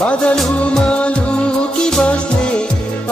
बदलुमा लुकी बस्ने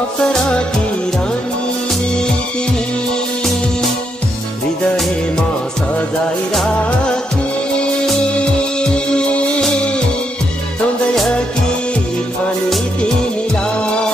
अप्सराकी रानी तिमी? हृदयमा सजाइराखे। सौन्दर्यकी खानी तिमीलाई?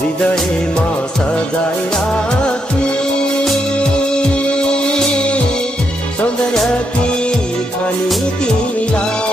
हृदयमा सजाइराखे। सौन्दर्यकी खानी तिमीलाई?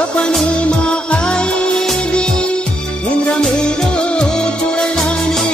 सपनीमा आइदी निन्द्र मेरो चुडलाने।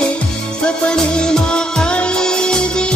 सपनीमा आइदी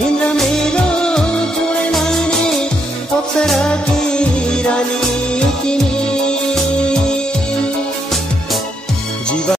निन्द्र मेरो चुडलाने। अप्सरा की रानी तिमी?